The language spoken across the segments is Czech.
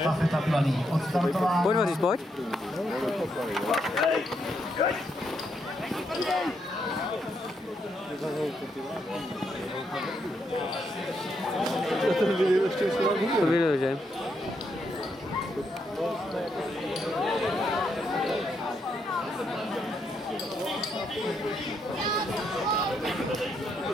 štafeta planý. Odstartování. Pojď, Vaříš, pojď. To video, že?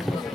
Thank you.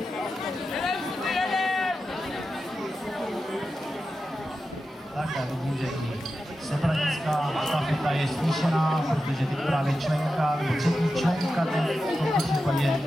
Tak já vidím, že i sebratická štafeta je smíšená, protože teď právě členka, nebo třetí členka, ten v tomto případě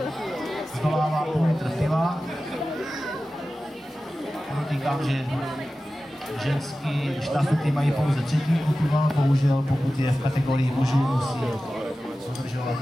zdolává půl litr piva. Podotýkám, že ženský štafety mají pouze třetinku piva, bohužel pokud je v kategorii mužů, musí dodržovat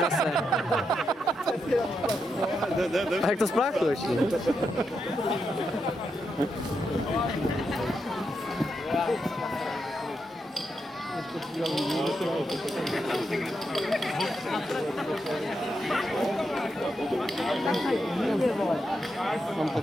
Zase. A jak to spláchlo ještě?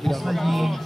Poslední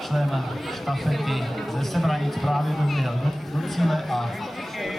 člen štafety ze Sebranic právě doběhl do, do cíle a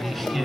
ještě,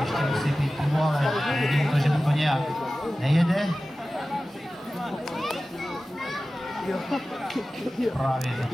ještě musí pít pivo, ale vidím to, že mu to nějak nejede. Právě